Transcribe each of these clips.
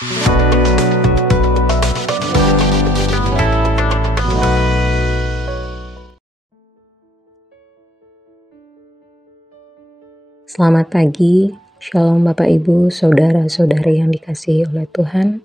Selamat pagi, Shalom Bapak Ibu, Saudara-saudari yang dikasihi oleh Tuhan.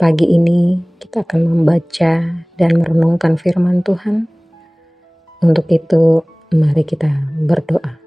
Pagi ini kita akan membaca dan merenungkan firman Tuhan. Untuk itu, mari kita berdoa.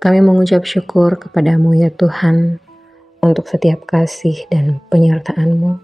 Kami mengucap syukur kepadamu ya Tuhan untuk setiap kasih dan penyertaan-Mu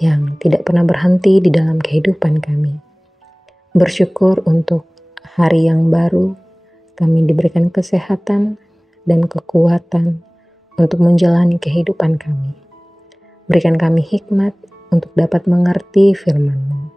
yang tidak pernah berhenti di dalam kehidupan kami. Bersyukur untuk hari yang baru, kami diberikan kesehatan dan kekuatan untuk menjalani kehidupan kami. Berikan kami hikmat untuk dapat mengerti firman-Mu.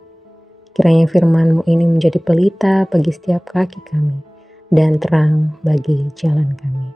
Kiranya firman-Mu ini menjadi pelita bagi setiap kaki kami dan terang bagi jalan kami.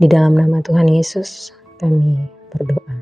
Di dalam nama Tuhan Yesus kami berdoa.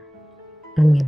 Amin.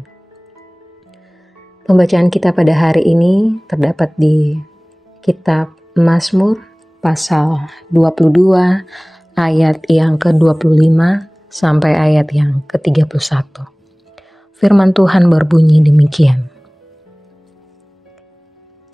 Pembacaan kita pada hari ini terdapat di kitab Mazmur pasal 22 ayat yang ke-25 sampai ayat yang ke-31. Firman Tuhan berbunyi demikian.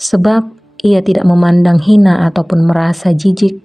Sebab ia tidak memandang hina ataupun merasa jijik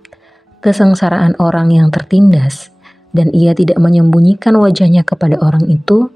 kesengsaraan orang yang tertindas, dan ia tidak menyembunyikan wajahnya kepada orang itu,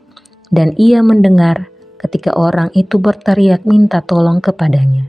dan ia mendengar ketika orang itu berteriak minta tolong kepadanya.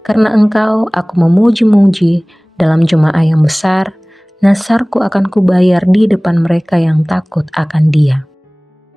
Karena engkau aku memuji-muji dalam jemaah yang besar, nasarku akan kubayar di depan mereka yang takut akan dia.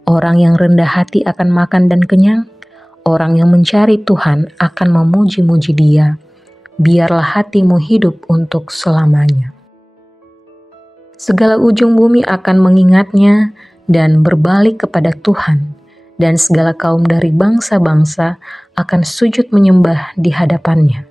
Orang yang rendah hati akan makan dan kenyang, orang yang mencari Tuhan akan memuji-muji dia. Biarlah hatimu hidup untuk selamanya. Segala ujung bumi akan mengingatnya dan berbalik kepada Tuhan, dan segala kaum dari bangsa-bangsa akan sujud menyembah di hadapannya.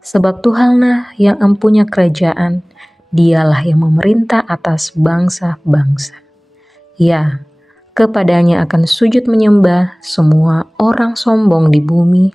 Sebab Tuhanlah yang empunya kerajaan, dialah yang memerintah atas bangsa-bangsa. Ya, kepadanya akan sujud menyembah semua orang sombong di bumi,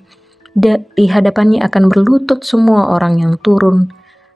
di hadapannya akan berlutut semua orang yang turun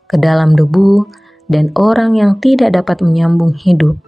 ke dalam debu dan orang yang tidak dapat menyambung hidup.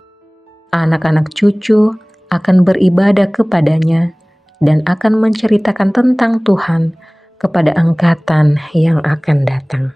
Anak-anak cucu akan beribadah kepadanya dan akan menceritakan tentang Tuhan kepada angkatan yang akan datang.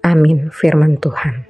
Amin, firman Tuhan.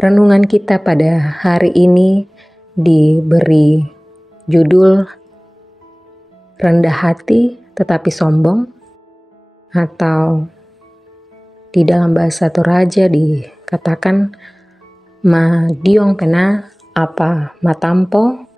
Renungan kita pada hari ini diberi judul Rendah Hati Tetapi Sombong atau di dalam bahasa Toraja dikatakan ma diong pena apa matampo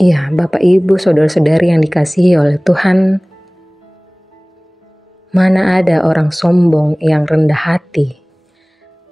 Ya, Bapak Ibu, saudara-saudari yang dikasihi oleh Tuhan, mana ada orang sombong yang rendah hati?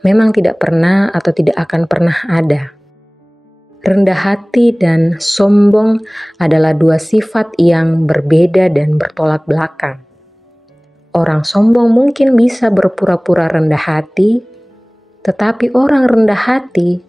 Memang tidak pernah atau tidak akan pernah ada. Rendah hati dan sombong adalah dua sifat yang berbeda dan bertolak belakang. Orang sombong mungkin bisa berpura-pura rendah hati, tetapi orang rendah hati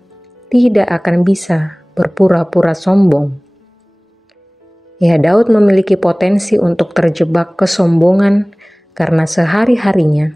tidak akan bisa berpura-pura sombong. Ya, Daud memiliki potensi untuk terjebak kesombongan karena sehari-harinya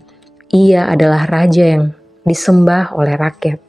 ia adalah raja yang disembah oleh rakyat.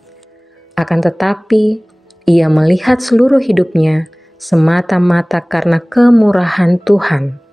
Akan tetapi, ia melihat seluruh hidupnya semata-mata karena kemurahan Tuhan.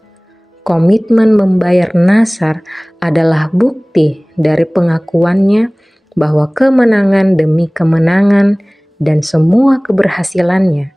Komitmen membayar nasar adalah bukti dari pengakuannya bahwa kemenangan demi kemenangan dan semua keberhasilannya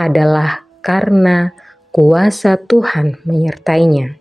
adalah karena kuasa Tuhan menyertainya.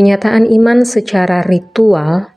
Penyataan iman secara ritual,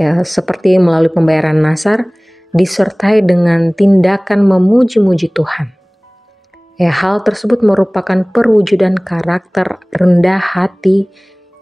ya, seperti melalui pembayaran nasar, disertai dengan tindakan memuji-muji Tuhan. Ya, hal tersebut merupakan perwujudan karakter rendah hati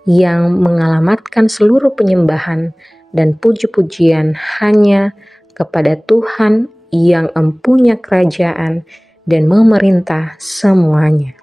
yang mengalamatkan seluruh penyembahan dan puji-pujian hanya kepada Tuhan yang empunya kerajaan dan memerintah semuanya.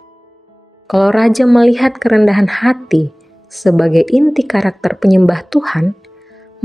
Kalau raja melihat kerendahan hati sebagai inti karakter penyembah Tuhan,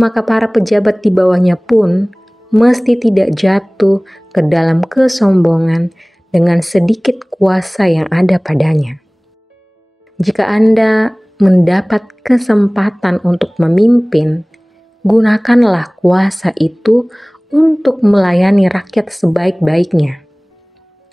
maka para pejabat di bawahnya pun mesti tidak jatuh ke dalam kesombongan dengan sedikit kuasa yang ada padanya. Jika Anda mendapat kesempatan untuk memimpin, gunakanlah kuasa itu untuk melayani rakyat sebaik-baiknya.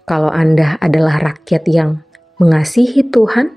Kalau Anda adalah rakyat yang mengasihi Tuhan,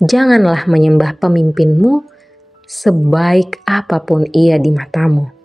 janganlah menyembah pemimpinmu sebaik apa pun ia di matamu.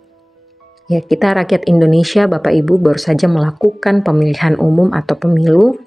Ya, kita rakyat Indonesia, Bapak Ibu baru saja melakukan pemilihan umum atau pemilu.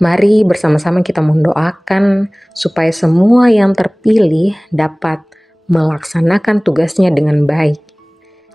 Mari bersama-sama kita mendoakan supaya semua yang terpilih dapat melaksanakan tugasnya dengan baik.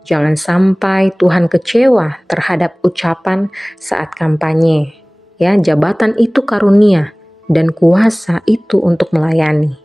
Jangan sampai Tuhan kecewa terhadap ucapan saat kampanye. Ya, jabatan itu karunia dan kuasa itu untuk melayani.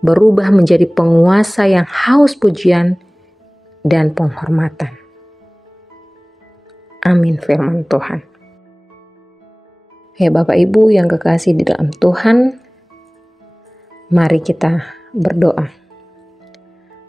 Berubah menjadi penguasa yang haus pujian dan penghormatan. Amin firman Tuhan. Ya Bapak Ibu yang kekasih di dalam Tuhan, mari kita berdoa.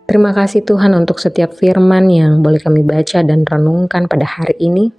Terima kasih Tuhan untuk setiap firman yang boleh kami baca dan renungkan pada hari ini.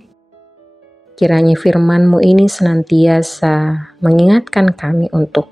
Kiranya firman-Mu ini senantiasa mengingatkan kami untuk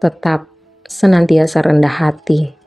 tetap senantiasa rendah hati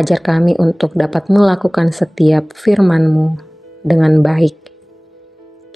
Ajar kami untuk dapat melakukan setiap firman-Mu dengan baik.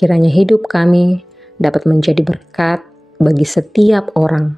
Kiranya hidup kami dapat menjadi berkat bagi setiap orang.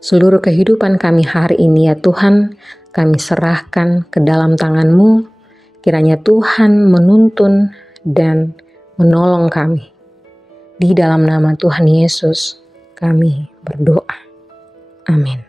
Seluruh kehidupan kami hari ini ya Tuhan, kami serahkan ke dalam tangan-Mu. Kiranya Tuhan menuntun dan menolong kami. Di dalam nama Tuhan Yesus, kami berdoa. Amin.